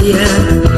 yeah.